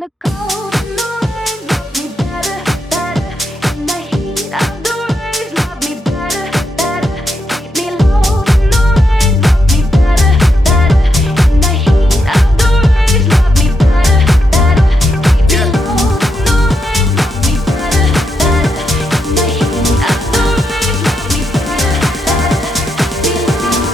You don't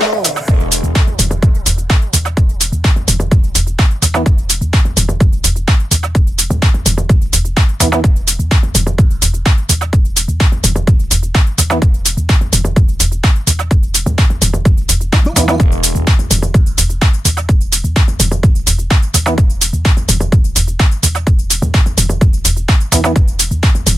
floor.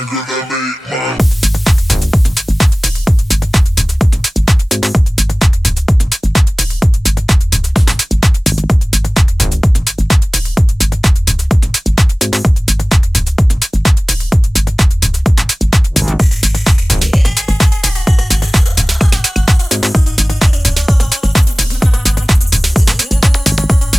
Younger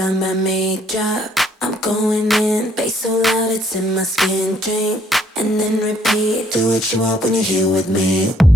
by me. Drop. I'm going in, bass so loud it's in my skin. Drink and then repeat. Do what you want when you're here with me.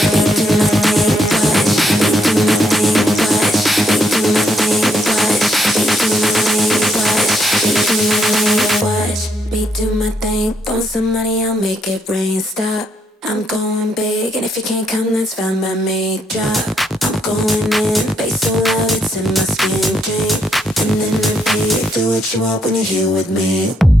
some money, I'll make it rain. Stop. I'm going big, and if you can't come, that's fine by me. Drop. I'm going in, bass so loud, it's in my skin. Drink, and then repeat. Do what you want when you're here with me.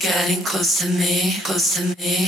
getting close to me, close to me.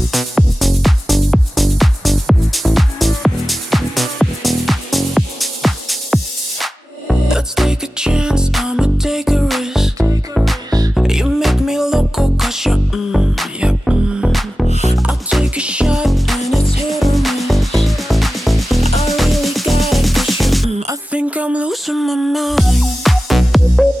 I think I'm losing my mind.